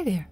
Hi there!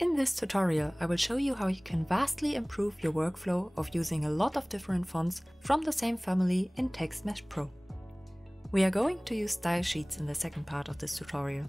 In this tutorial I will show you how you can vastly improve your workflow of using a lot of different fonts from the same family in TextMesh Pro. We are going to use style sheets in the second part of this tutorial.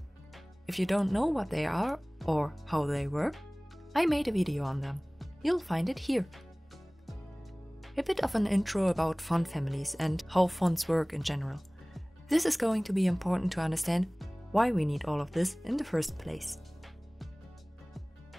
If you don't know what they are or how they work, I made a video on them. You'll find it here. A bit of an intro about font families and how fonts work in general. This is going to be important to understand why we need all of this in the first place.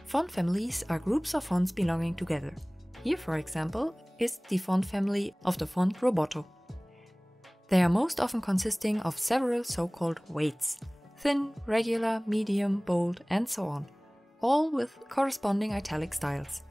Font families are groups of fonts belonging together. Here, for example, is the font family of the font Roboto. They are most often consisting of several so-called weights, thin, regular, medium, bold, and so on, all with corresponding italic styles.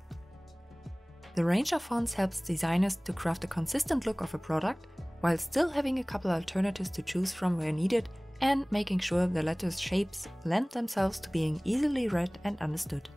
The range of fonts helps designers to craft a consistent look of a product while still having a couple alternatives to choose from where needed and making sure the letters' shapes lend themselves to being easily read and understood.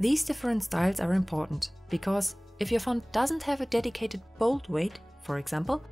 These different styles are important, because if your font doesn't have a dedicated bold weight, for example,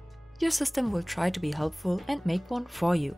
your system will try to be helpful and make one for you.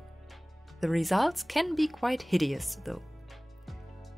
The results can be quite hideous though.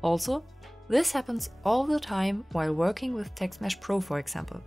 Also, this happens all the time while working with TextMesh Pro for example.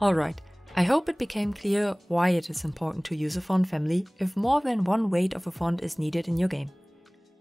Alright, I hope it became clear why it is important to use a font family if more than one weight of a font is needed in your game.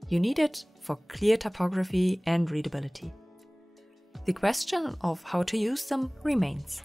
You need it for clear typography and readability. The question of how to use them remains.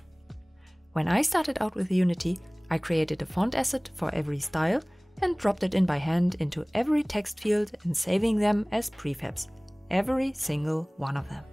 When I started out with Unity, I created a font asset for every style and dropped it in by hand into every text field and saving them as prefabs, every single one of them.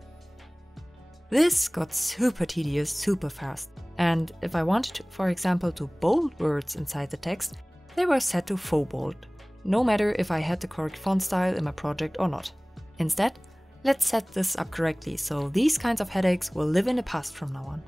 This got super tedious super fast, and if I wanted, for example, to bold words inside the text, they were set to faux bold, no matter if I had the correct font style in my project or not. Instead, Let's set this up correctly so these kinds of headaches will live in the past from now on.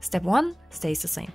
Step 1 stays the same.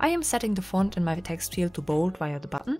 I am setting the font in my text field to bold via the button,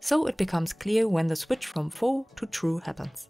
so it becomes clear when the switch from faux to true happens.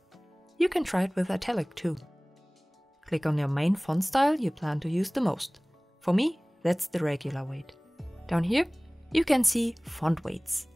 You can try it with italic too. Click on your main font style you plan to use the most. For me, that's the regular weight. Down here, you can see font weights.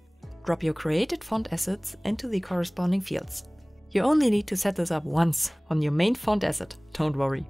Drop your created font assets into the corresponding fields. You only need to set this up once on your main font asset, don't worry.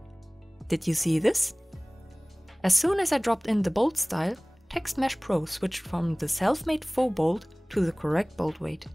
Did you see this? As soon as I dropped in the bold style, TextMesh Pro switched from the self-made faux bold to the correct bold weight.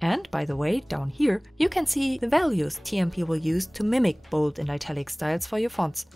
And by the way, down here, you can see the values TMP will use to mimic bold and italic styles for your fonts.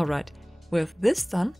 Alright, with this done,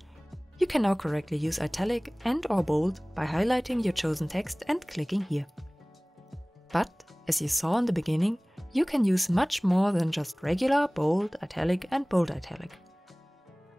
you can now correctly use italic and or bold by highlighting your chosen text and clicking here. But, as you saw in the beginning, you can use much more than just regular, bold, italic and bold italic.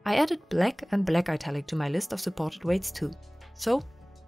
I added black and black italic to my list of supported weights too. So,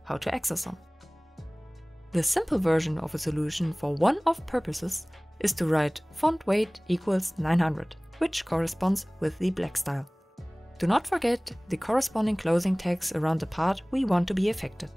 how to access them? The simple version of a solution for one-off purposes is to write font weight equals 900, which corresponds with the black style. Do not forget the corresponding closing tags around the part we want to be affected.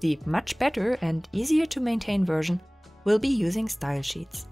The much better and easier to maintain version will be using style sheets.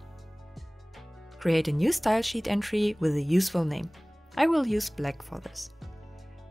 Create a new style sheet entry with a useful name. I will use black for this.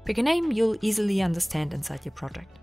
Pick a name you'll easily understand inside your project.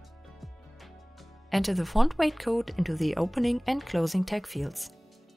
Enter the font weight code into the opening and closing tag fields.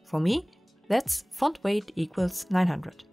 For me, that's font weight equals 900.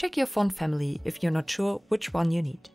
Check your font family if you're not sure which one you need.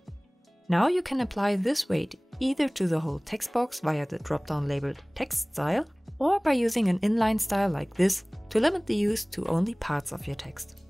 Now you can apply this weight either to the whole text box via the drop-down labeled text style or by using an inline style like this to limit the use to only parts of your text.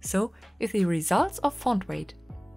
So, if the results of font weight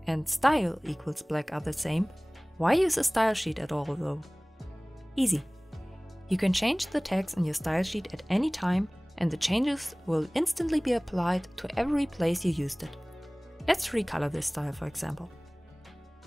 and style equals black are the same, why use a style sheet at all though? Easy. You can change the text in your style sheet at any time and the changes will instantly be applied to every place you used it. Let's recolor this style for example.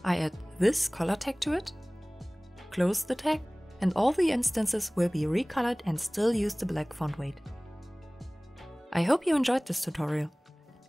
I add this color tag to it, close the tag, and all the instances will be recolored and still use the black font weight. I hope you enjoyed this tutorial.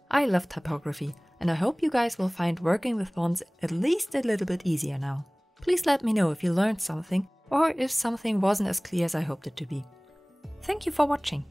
I love typography, and I hope you guys will find working with fonts at least a little bit easier now. Please let me know if you learned something, or if something wasn't as clear as I hoped it to be. Thank you for watching.